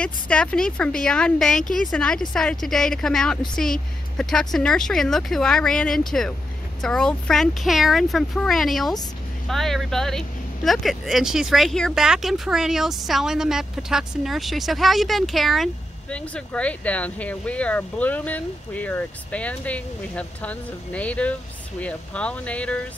it's Stephanie from Beyond Behnke's, and I decided today to come out and see Patuxent Nursery, and look who I ran into. It's our old friend Karin from Perennials. Hi, everybody. Look at, and she's right here back in Perennials selling them at Patuxent Nursery. So how you been, Karin? Things are great down here. We are blooming, we are expanding, we have tons of natives, we have pollinators.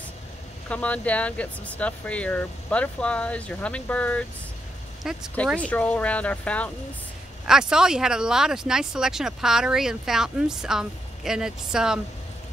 Come on down, get some stuff for your butterflies, your hummingbirds. That's Take great. a stroll around our fountains. I saw you had a lot of nice selection of pottery and fountains, um, and it's um,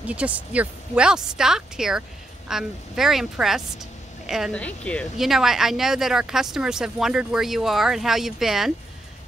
you just you're well stocked here. I'm very impressed, and Thank you. you know I, I know that our customers have wondered where you are and how you've been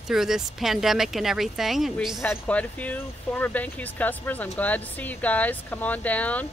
through this pandemic and everything. And We've had quite a few former Behnke's customers. I'm glad to see you guys. Come on down.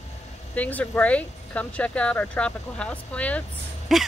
Things are great. Come check out our tropical house plants. We've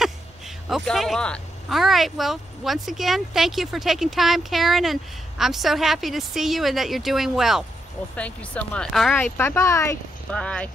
okay. got a lot. All right. Well, once again, thank you for taking time, Karin, and I'm so happy to see you and that you're doing well. Well, thank you so much. All right. Bye bye. Bye.